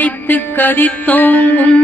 கலித்து கதித்தோங்கும்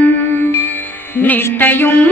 நிஷ்டையும்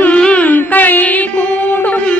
கைகூடும்.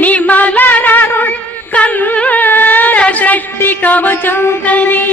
நிமலரருள் கந்த சக்தி கவச்சந்தனை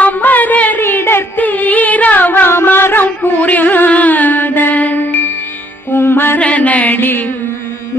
அமரரிடத்தீரவமரம் புரியாத குமரனடி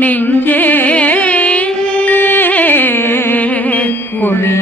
நெஞ்சே. குழி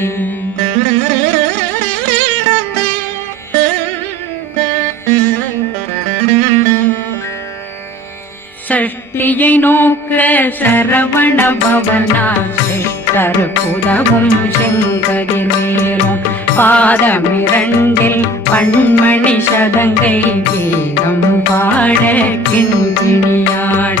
சஷ்டியை நோக்க சரவண பவனா சிஷ்டர் புதவும் செங்கதிர்வேலும் பாதமிரண்டில் பண்மணி சதங்கை கீதம் பாட கிண்கிணியாட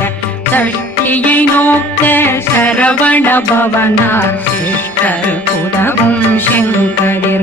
சஷ்டியை நோக்க சரவண பவனார் சிஷ்டர் புதவும் செங்கதிர்வேலும்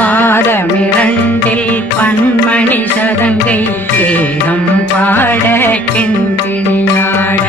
பாதமிரண்டில் பன்மணி சதங்கை கேரம் பாட கெண்பிணியாட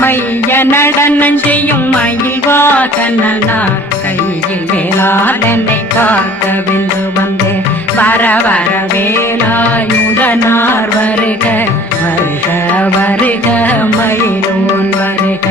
மைய நடனம் செய்யும் மயில் வாகனார் கையில் வேளாளனை காக்க வென்று வந்து வர வர வேலாயுதனார் வருக வருக வருக மயிலோன் வருக.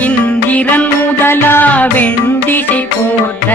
இந்திரன் முதலா வெண்டிசை போட்ட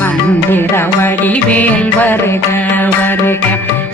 மந்திர வடிவே வருக வருக.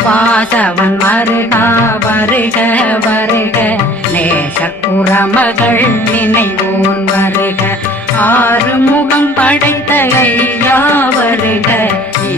வாசவன் வருகா வருக வருக. நேசக்குற மகள் நினைவோன் வருக. ஆறு முகம் படைத்த ஐயா வருக.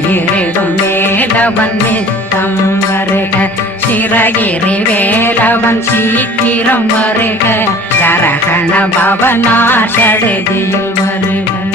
இருடும் மேலவன் நித்தம் வருக. சிறகிரி வேலவன் சீக்கிரம் வருக. கரகண பவனார் சடுதியில் வருக.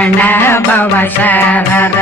ரகண பவசரரரரரரர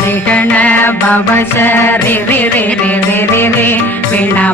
நிகண பவசரி ரி ரி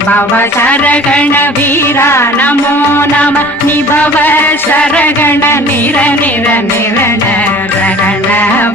பவசரகண வீரா நமோ நம நிபவ சரகண நிர நிர நிரண ரகண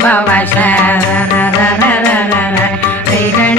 பவசரரரரரர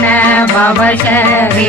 ரிகண பவசரி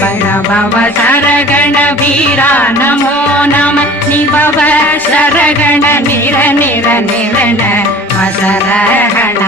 பண பவ சரகண வீரா நமோ நம. நிபவ சரகண நிர நிர நிரண மசரகண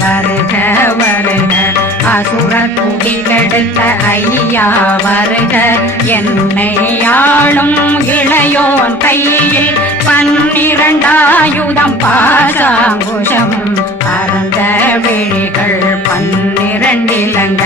வருக வருக. அசுர குடிகெடுத்த ஐயா வருக. என்னை ஆளும் இளையோன் கையில் பன்னிரண்டாயுதம் பாசாங்குஷம். பரந்த விழிகள் பன்னிரண்டிலங்க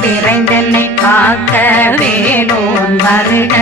விரைந்தனை காக்க வேலோன் வருக.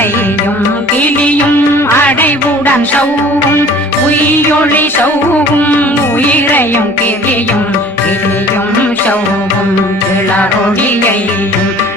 ஐயும் கிளியும் அடைவுடன் சௌவும் உயிரொளி சௌவும் உயிரையும் கிளியும் கிளியும் சௌவும் கிளறொளியையும்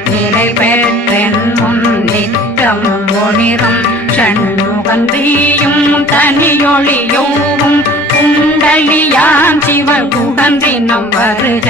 நிலை பெற்றென் முன் நித்தம் ஒளிரும். சண்முகந்தியும் தனியொளியோவும் குண்டலியான் சிவ குகந்தினம் வருக.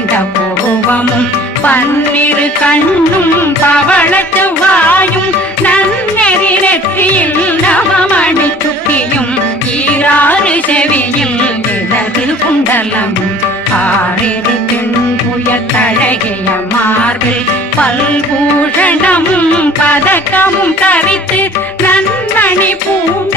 வேண்ட கோபமும் பன்னிரு கண்ணும் பவளத்து வாயும் நன்னெறி நெற்றியில் நவமணி துப்பியும் ஈராறு செவியும் விலகு குண்டலமும் ஆறிரு தின்புய தழகிய மார்பில் பல்பூஷணமும் பதக்கமும் தரித்து நன்மணி பூண்ட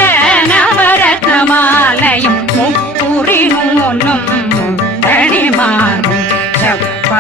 நவரத்ன மாலையும் முப்புரி நூலும் முத்தணி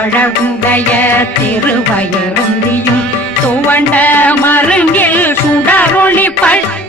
மாறும் திருவயருந்தியும் துவண்ட மருங்கில் சுடரொளி பட்டும்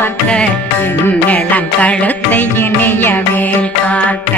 காக்க எங்களங் கழுத்தை இணைய வேல் காக்க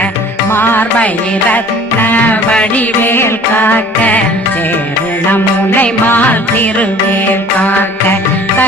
மார்பை ரத்ன வடிவேல் காக்க சேரணமுலை மால் திருவேல் காக்க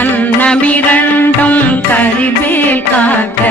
கண்ணமிரண்டும் கருவேல் காக்க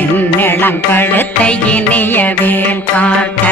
என்னிடம் கழுத்தை இனியவேல் காக்க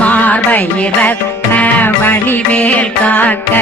மார்பயிரத்ன வழிவேல் காக்க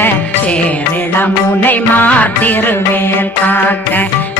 சேரிடம் உனை மார்த்திருவேல் காக்க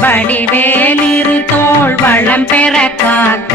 வடிவேலிரு தோல் வளம் பெற காக்க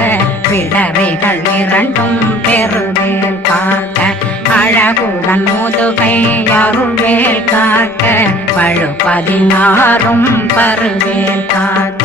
பிடவைகள் இரண்டும் பெருவேல் காக்க. அழகுடன் முதுகை அருள்வேல் காக்க பழு பதினாறும் பருவேல் காக்க.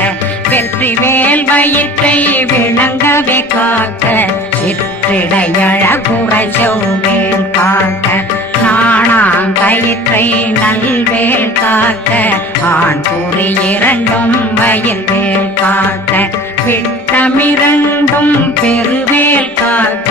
வெற்றி வேல் வயிற்றை விளங்கவே காக்க சிற்றிடையழகுறை செவ்வேல் காக்க. நாணாங்கயிற்றை நல்வேல் காக்க ஆண் கூறி இரண்டும் வயல்வேல் காக்க. விட்டமிரண்டும் பெருவேல் காக்க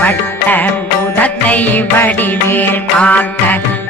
வட்ட புதத்தை வடிவேல் காக்க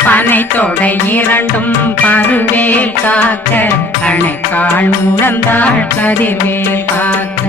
பனை தொடை இரண்டும் பருவேல் காக்க கணைக்கால் முழந்தாள் கதிர்வேல் காக்க.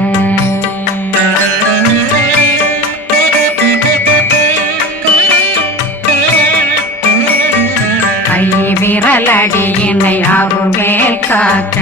கை விரலடியினை அருவேல் காக்க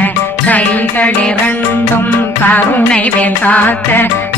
கைகள் கருணை வேல்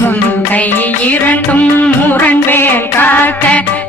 முந்தை இரண்டும் முரண்வேல் காக்க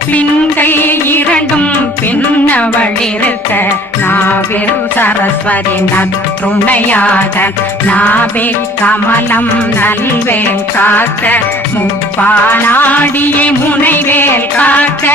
பிந்தை இரண்டும் பின்னவளிருக்க நாவில் சரஸ்வதி நற்றுணையாத நாபி கமலம் நல்வேல் காத்த முப்பானாடியை முனைவேல் காக்க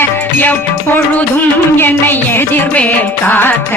எப்பொழுதும் என்னை எதிர்வேல் காக்க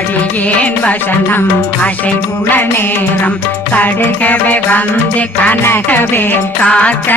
அடியேன் வசனம் அசைவுள நேரம். கடுகவே வந்து கனகவேல் காக்க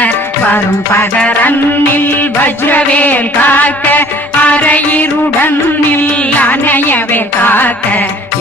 வரும் பகரன்னில் வஜ்ரவேல் காக்க அறையிருடன்னில் அணையவே காக்க.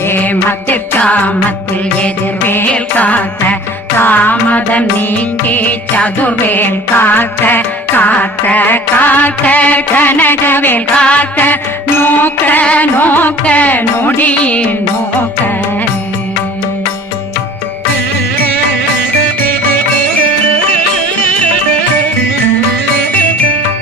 ஏமத்து காமத்தில் எதிர்வேல் காக்க காமதம் நீங்கி சதுர்வேல் காக்க காக்க காக்க கனகவேல் காக்க நோக்க நோக்க நொடியில் நோக்க.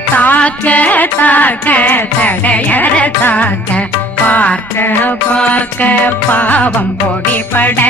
தாக்க தாக்க தடையற தாக்க. பார்க்க பார்க்க பாவம் பொடிபட.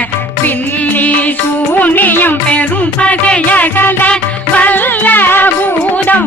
பில்லி சூனியம் பெரும் பகையகல.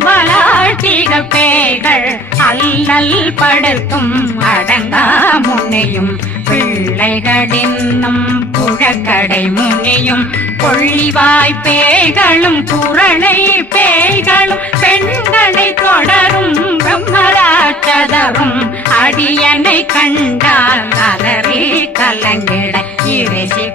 பூதம் பேய்கள் அல்லல் படுக்கும் அடங்கா முனையும் பிள்ளைகளின்னும் புழக்கடை முனியும். கொள்ளிவாய் பேய்களும் குரளை பேய்களும் பெண்களை தொடரும் பிரம்மராட்சதரும் அடியனை கண்டால் அலறி கலங்கிட. இறைசி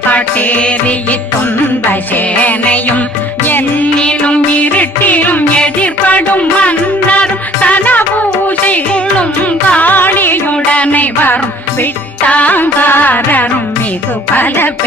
பட்டேறிய துன்ப சேனையும்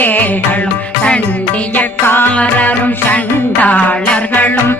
பேர்களும் சண்டியக்காரரும் சண்டாளர்களும்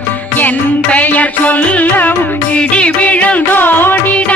என் பெயர் சொல்லவும் இடி விழுந்தோடிட.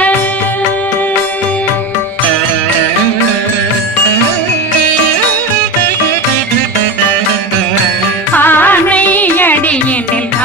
ஆனை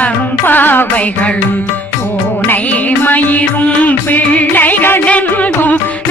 அரும்பாவைகளும் பூனை மயிரும் பிள்ளைகளெங்கும் நகமும்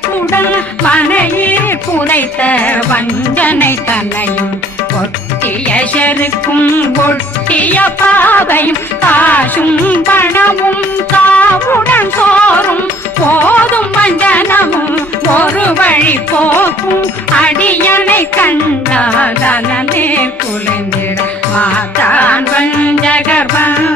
குடல் மனையில் புதைத்த வஞ்சனை தன்னையும் ஒட்டிய செருக்கும் ஒட்டிய பாவையும் காசும் பணமும் காவுடன் சோறும். போதும் வஞ்சனமும் ஒரு வழி போக்கும். அடியனை கண்டாதனே குளிந்திட மாதான் வஞ்சகர்வன்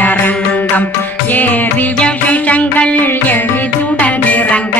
அரங்கம். ஏறிய விஷங்கள் எளிதுடன் இறங்க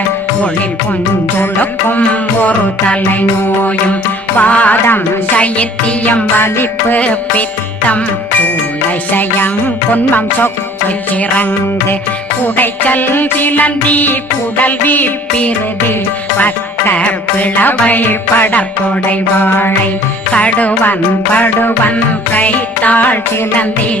ஒளில் புஞ்சுழுக்கும் ஒரு தலை நோயும் பாதம் சைத்தியம் வலிப்பு பித்தம் சூளைசயம் பொன்மம் சொக்கு சிறங்கு புகைச்சல் சிலந்தி குடல் வீப்பிருது பக்க பிளவை படற்கொடை வாழை. கடுவன் படுவன் கைத்தாள் சிலந்தி.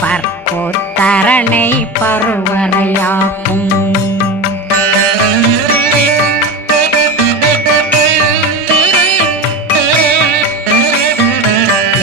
பற்போத்தரணை பருவரையாக்கும்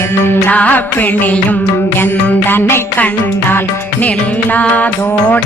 எல்லா பிணியும் எந்தனை கண்டால் நில்லாதோட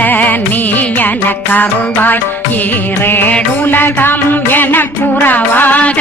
நீ என கருவாய். ஈரேடுலகம் என குறவாக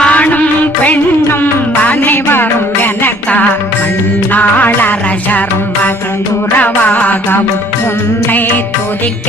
ஆணும் பெண்ணும் அனைவரும் எனக்கா? மண்ணாளரசரும் மகளுறவாகவும் உன்னை துதிக்க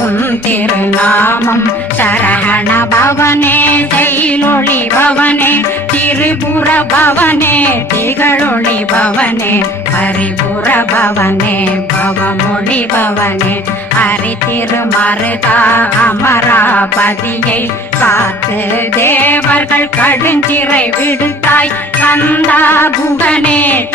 உன் திருநாமம் சரகண பவனே செயலொளி பவனே திரிபுர பவனே திகழொளி பவனே பரிபுர பவனே பவமொழி பவனே. ஹரி திருமருகா அமராபதியை காத்து தேவர்கள் கடுஞ்சிறை விடுத்தாய். கந்தா புகனே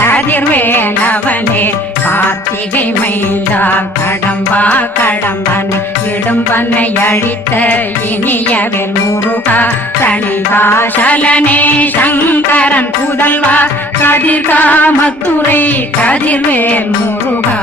கதிர்வேலவனே. கார்த்திகை மைந்தா கடம்பா கடம்பன். விடும்பனை அழித்த இனியவர் முருகா தனிகாசலனே சங்கரன் புதல்வா கதிர்காமத்துறை கதிர்வேல் முருகா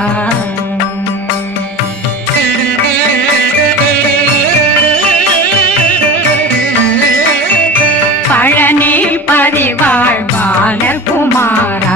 குமாரா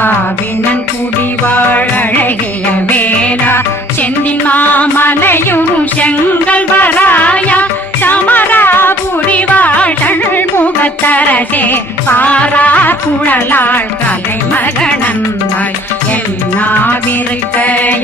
ஆவினன் குடிவாழழகிய வேலா செந்தின் மாமலையும் செங்கல் வராயா சமரா புரிவாழல் முகத்தரசே பாரா குழலாள் கலை மகனந்தாய் என்னாவிருக்க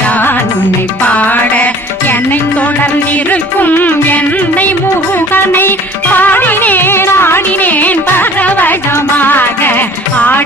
யாருனை பாட என்னை தொடர்ந்திருக்கும் என்னை முருகனை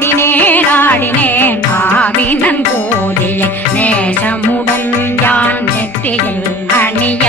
ஆடினேன் ஆடினேன். ஆவினன் போதிய நேசமுடன் யான் நெற்றியில் அணிய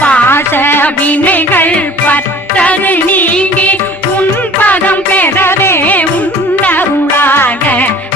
பாச வினைகள் பத்தது நீங்கி உன் பதம் பெறவே உன்னருளாக.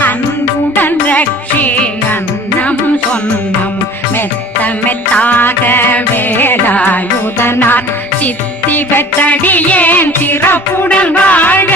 அன்புடன் ரட்சி அன்னம் சொன்னம் மெத்த மெத்தாக வேலாயுதனார் சித்தி பெற்றடியேன் சிறப்புடன் வாழ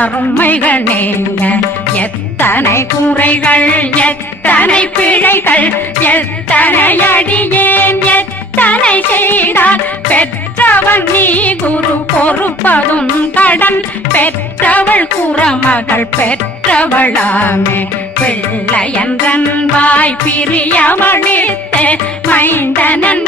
அருமைகள் நீங்க. எத்தனை குறைகள் எத்தனை பிழைகள் எத்தனை அடியேன் எத்தனை செய்தார் பெற்றவன் நீ குரு பொறுப்பதும் கடன். பெற்றவள் குறமகள் பெற்றவளாமே. பிள்ளையன்றன் வாய் பிரியவழித்த மைந்தனன்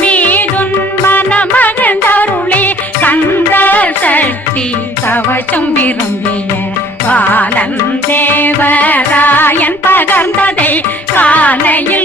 மீதுன் மனமகந்தருளே கந்த சக்தி கவசம் விரும்பிய. பாலன் தேவராயன் பகர்ந்ததை காலையில்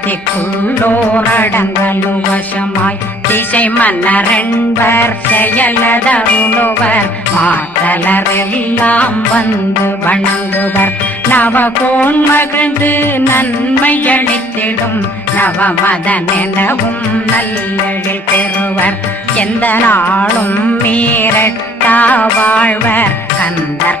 அஷ்டதிக்குள்ளோரடங்கலும் வசமாய். திசை மன்னரென்பர் செயலதருளுவர் மாற்றலரெல்லாம் வந்து வணங்குவர். நவகோன் மகிழ்ந்து நன்மை அளித்திடும் நவமதனெனவும் நல்லெழில் பெறுவர். எந்த நாளும் மீறட்டா வாழ்வர் கந்தர்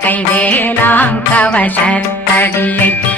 கைவேலாங் கவசத்தடியை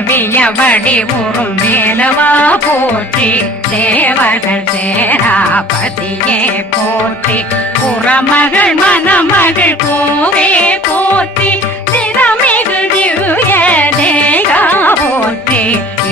தேவியவடி உறும் மேலவா போற்றி தேவர்கள் சேராபதியே போற்றி. புறமகள் மணமகள் கோவே போற்றி திறமிகு திவ்ய தேகா போற்றி.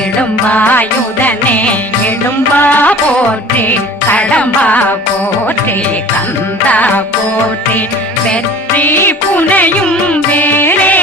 இடும்பாயுதனே இடும்பா போற்றி. கடம்பா போற்றி கந்தா போற்றி. வெற்றி புனையும் வேறே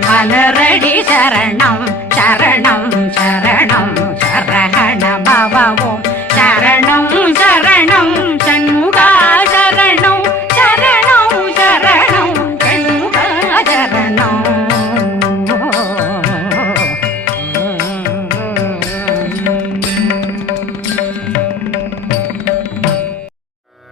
மலரடி சரணம் சரண